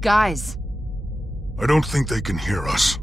Guys, I don't think they can hear us.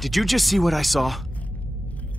Did you just see what I saw?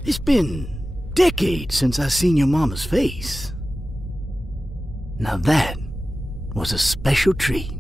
It's been decades since I seen your mama's face. Now that was a special treat.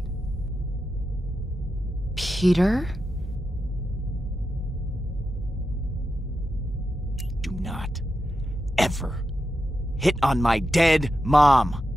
Peter? Do not ever hit on my dead mom.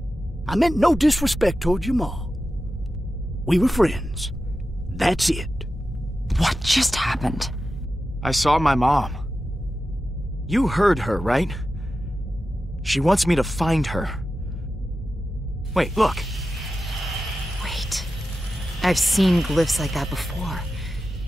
I meant no disrespect toward your ma. We were friends. That's it. What just happened? I saw my mom. You heard her, right? She wants me to find her. Wait, look. Wait. I've seen glyphs like that before.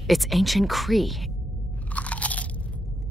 It's ancient Kree.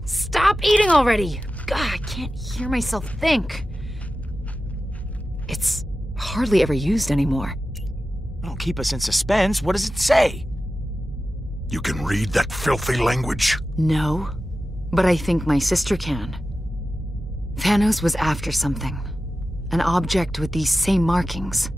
Stop eating already! God, I can't hear myself think. It's hardly ever used anymore. Don't keep us in suspense. What does it say? You can read that filthy language? No, but I think my sister can. Thanos was after something. An object with these same markings.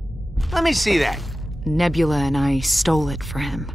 Let me see that. Nebula and I stole it for him.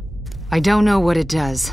I don't know what it does,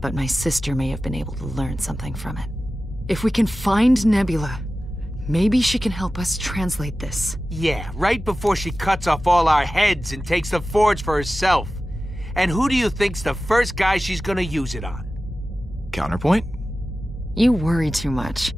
but my sister may have been able to learn something from it. If we can find Nebula, maybe she can help us translate this. Yeah, right before she cuts off all our heads and takes the forge for herself. And who do you think's the first guy she's gonna use it on? Counterpoint? You worry too much.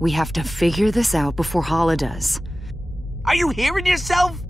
We have to figure this out before Hala does. Are you hearing yourself?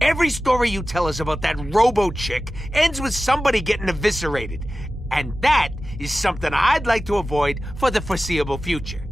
Every story you tell us about that robo chick ends with somebody getting eviscerated. And that is something I'd like to avoid for the foreseeable future.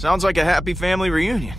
Sounds like a happy family reunion.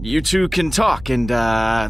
You two can talk and, uh,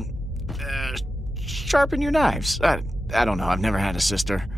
uh sharpen your knives. I, I don't know, I've never had a sister.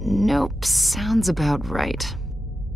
Nope, sounds about right.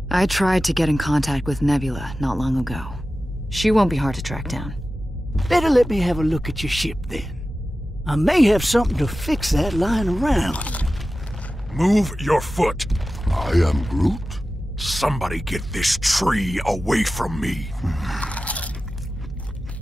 I tried to get in contact with Nebula not long ago. She won't be hard to track down. Better let me have a look at your ship then. I may have something to fix that lying around. Move your foot. I am Groot. Somebody get this tree away from me.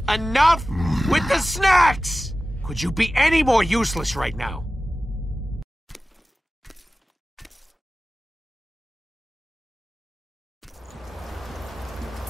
Enough with the snacks! Could you be any more useless right now?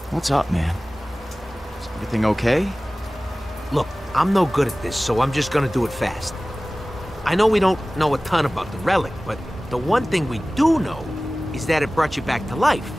What's up, man? Is everything okay? Look, I'm no good at this, so I'm just gonna do it fast. I know we don't know a ton about the relic, but the one thing we do know is that it brought you back to life.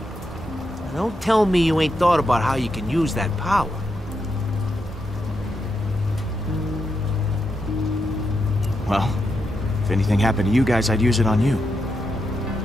Now, don't tell me you ain't thought about how you can use that power. Well, if anything happened to you guys, I'd use it on you.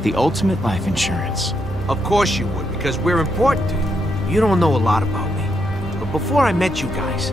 The ultimate life insurance. Of course you would, because we're important to you. You don't know a lot about me. But before I met you guys,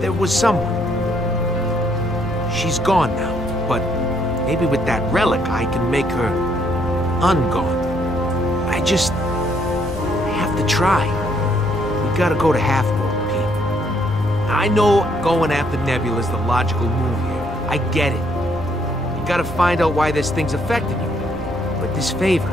there was someone. She's gone now, but maybe with that relic I can make her ungone. Just have to try. We gotta go to Half-World, Pete. I know going after Nebula is the logical move here. I get it. You gotta find out why this thing's affecting you. But this favor,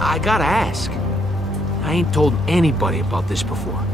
I gotta ask. I ain't told anybody about this before.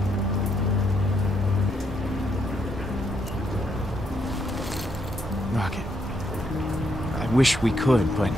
Rocket. I wish we could, but...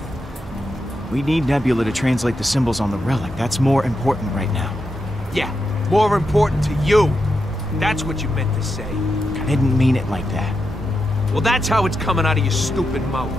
We need Nebula to translate the symbols on the relic. That's more important right now. Yeah, more important to you. That's what you meant to say. I didn't mean it like that. Well, that's how it's coming out of your stupid mouth.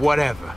Whatever.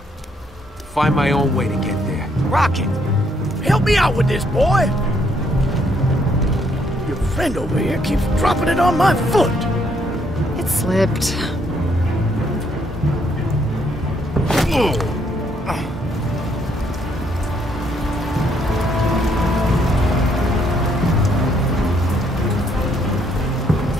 Find my own way to get there. Rocket, help me out with this, boy. Your friend over here keeps dropping it on my foot. It slipped.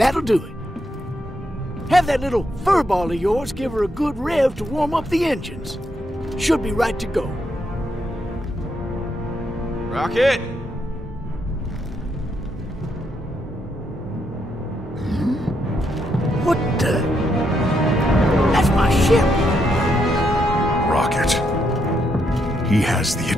That'll do it. Have that little furball of yours give her a good rev to warm up the engines. Should be right to go. Rocket!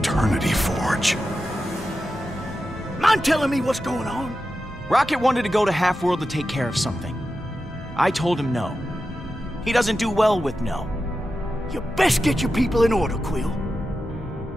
Eternity Forge. Mind telling me what's going on? Rocket wanted to go to Half-World to take care of something. I told him no. He doesn't do well with no. You best get your people in order, Quill.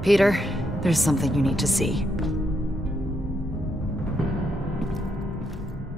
Peter, there's something you need to see.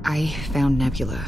I found Nebula.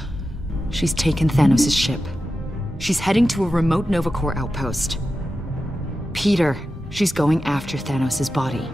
She's taken Thanos' ship. She's heading to a remote Nova Corps outpost. Peter, she's going after Thanos' body.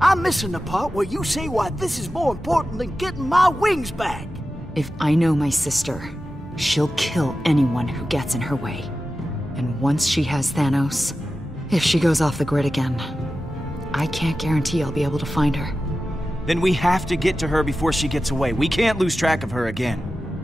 I'm missing the part where you say why this is more important than getting my wings back. If I know my sister, she'll kill anyone who gets in her way. And once she has Thanos, if she goes off the grid again, I can't guarantee I'll be able to find her. Then we have to get to her before she gets away. We can't lose track of her again.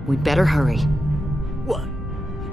We'd better hurry.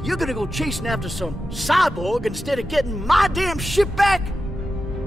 You're gonna go chasing after some cyborg instead of getting my damn ship back?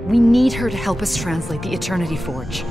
We need her to help us translate the Eternity Forge.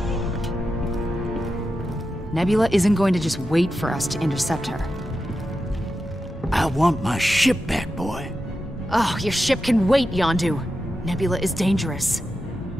Nebula isn't going to just wait for us to intercept her. I want my ship back, boy. Oh, your ship can wait, Yondu. Nebula is dangerous.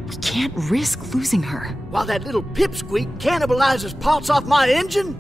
We can't risk losing her. While that little pipsqueak cannibalizes parts off my engine?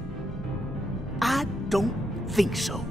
I don't think so.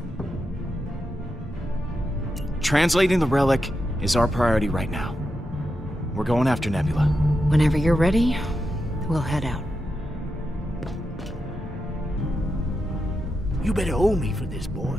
Translating the relic is our priority right now. We're going after Nebula. Whenever you're ready, we'll head out. You better owe me for this, boy.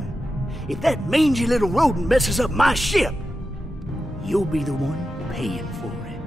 If that mangy little rodent messes up my ship, you'll be the one paying for it.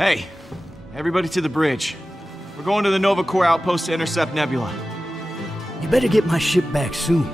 Hey, everybody to the bridge. We're going to the Nova Corps outpost to intercept Nebula. You better get my ship back soon.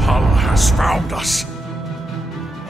Hala has found us.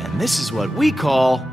And this is what we call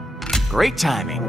great timing.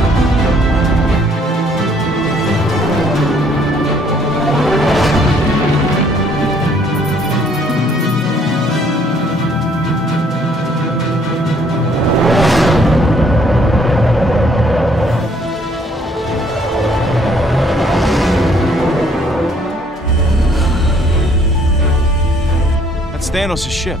Thanos' ship.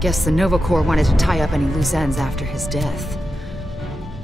Guess the Nova Corps wanted to tie up any loose ends after his death.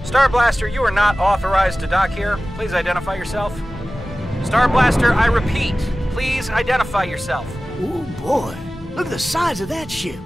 Star Blaster, you are not authorized to dock here. Please identify yourself. Star Blaster, I repeat, please identify yourself. Oh boy, look at the size of that ship.